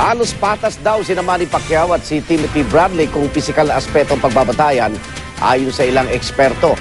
Halos patas daw si Manny Pacquiao at si Timothy Bradley kung pisikal na aspeto ang pagbabatayan ayon sa ilang eksperto.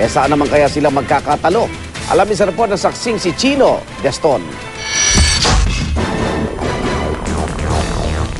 E saan naman kaya sila magkakatalo? Alamin sa report ng saksing si Chino Gaston.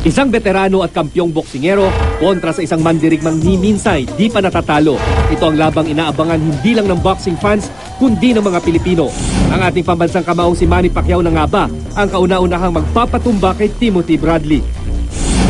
Isang veterano at kampyong boksingero kontra sa isang mandirigmang ni minsay di pa natatalo. Ito ang labang inaabangan hindi lang ng boxing fans kundi ng mga Pilipino. Ang ating pambansang kamaong si Manny Pacquiao na nga ba ang kauna-unahang magpapatumba kay Timothy Bradley.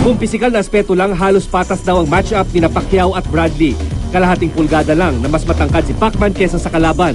Kung pisikal na aspeto lang, halos patas daw ang matchup ni Pacquiao at Bradley. Kalahating pulgada lang na mas matangkad si Pacman kesa sa kalaban.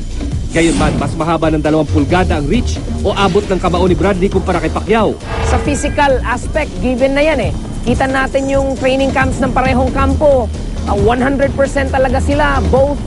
Gayunman, mas mahaba ng dalawang pulgada ang reach o abot ng kamao ni Bradley kumpara kay Pacquiao. Sa physical aspect, given na yan eh. Kita natin yung training camps ng parehong kampo. Uh, 100% talaga sila. Both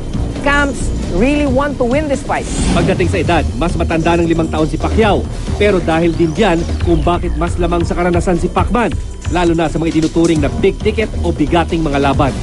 camps really want to win this fight. Pagdating sa edad, mas matanda ng limang taon si Pacquiao. Pero dahil din diyan kung bakit mas lamang sa karanasan si Pacman, lalo na sa mga itinuturing na big ticket o bigating mga laban.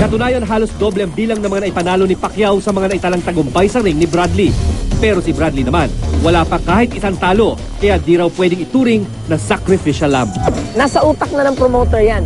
Katunayan, halos doble ang bilang ng mga naipanalo ni Pacquiao sa mga naitalang tagumpay sa ring ni Bradley. Pero si Bradley naman, wala pa kahit isang talo, kaya di raw pwedeng ituring na sacrificial lamb. Nasa utak na ng promoter yan.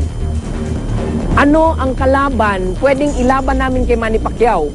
Ano ang kalaban pwedeng ilaban namin kay Manny Pacquiao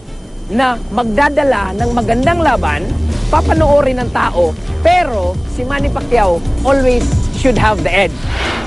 na magdadala ng magandang laban, papanoorin ng tao, pero si Manny Pacquiao always should have the edge.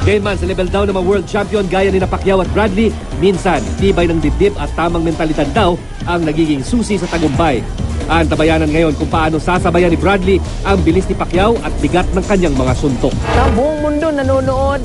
Gayunman sa level down ng mga world champion gaya ni Pacquiao at Bradley, minsan tibay ng dibdib at tamang mentalidad daw ang nagiging susi sa tagumpay. Ang tabayanan ngayon kung paano sasabayan ni Bradley ang bilis ni Pacquiao at bigat ng kanyang mga suntok. Sa buong mundo nanonood,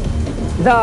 the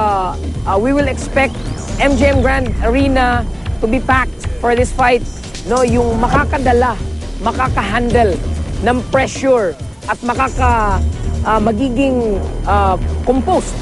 uh, we will expect MGM Grand Arena to be packed for this fight. No, yung makakadala, makaka-handle ng pressure at makaka uh, magiging uh, composed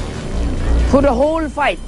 to the whole fight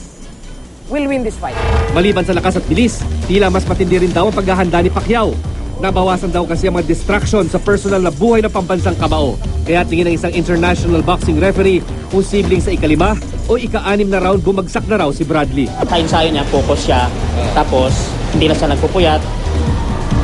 will win this fight. Maliban sa lakas at bilis, tila mas matindi rin daw ang paghahanda ni Pacquiao. Nabawasan daw kasi ang mga distraction sa personal na buhay ng pambansang kamao. Kaya tingin ng isang international boxing referee, posibleng sa ikalima o ika-anim na round bumagsak na raw si Bradley. Sa ensayo niya, focus siya. Tapos, hindi na siya nagpupuyat.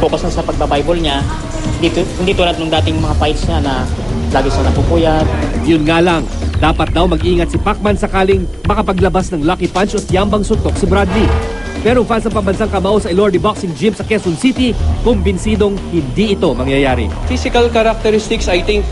Focus na sa pagbabible niya. Hindi, tu- hindi tulad nung dating mga fights niya na lagi siya nagpupuyat. Yun nga lang, dapat daw mag-iingat si Pacman sakaling makapaglabas ng lucky punch o yambang suntok si Bradley. Pero fans ng pambansang kamao sa Ilordi Boxing Gym sa Quezon City, kumbinsidong hindi ito mangyayari. Physical characteristics, I think,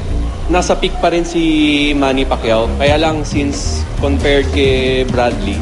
nasa peak pa rin si Manny Pacquiao. Kaya lang, since compared kay Bradley,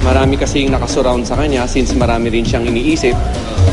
marami kasing nakasurround sa kanya since marami rin siyang iniisip.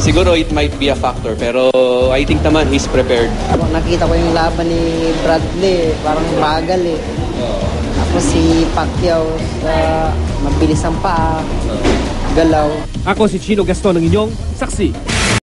Siguro it might be a factor, pero I think naman he's prepared. Nakita ko yung laban ni Bradley, parang bagal eh. Tapos si Pacquiao, sa mabilis ang paa, galaw. Ako si Chino Gaston ng inyong saksi.